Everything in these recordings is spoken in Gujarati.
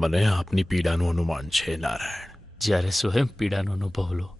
મને આપની પીડાનું અનુમાન છે નારાયણ. જ્યારે સ્વયં પીડાનો અનુભવ લો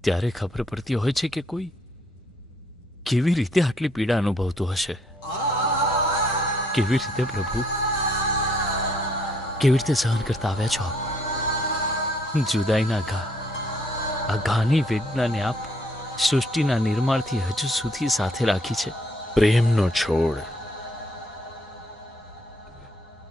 ત્યારે ખબર પડતી હોય છે કે કોઈ કેવી રીતે આટલી પીડા અનુભવતું હશે? કેવી રીતે પ્રભુ કેવી રીતે સહન કરતા આવ્યા છો જુદાઈના ઘા આ ઘાની વેદનાને આપ સૃષ્ટિના નિર્માણથી હજુ સુધી સાથે રાખી છે. પ્રેમનો છોડ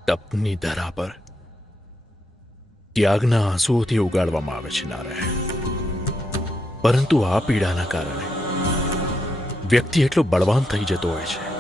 તપની ધરા પર. ત્યાગના આંસુઓથી ઉગાડવામાં આવે છે નારાયણ. પરંતુ આ પીડાના કારણે વ્યક્તિ એટલો બળવાન થઈ જતો હોય છે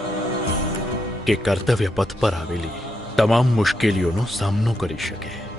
કે કર્તવ્ય પથ પર આવેલી તમામ મુશ્કેલીઓનો સામનો કરી શકે.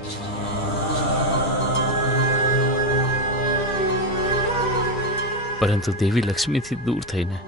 પરંતુ દેવી લક્ષ્મીથી દૂર થઈને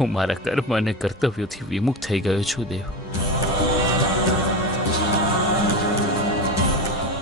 હું મારા કર્મ અને કર્તવ્યોથી વિમુખ થઈ ગયો છું, દેવ.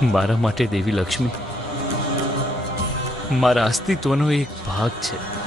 મારા માટે દેવી લક્ષ્મી, મારા અસ્તિત્વનો એક ભાગ છે.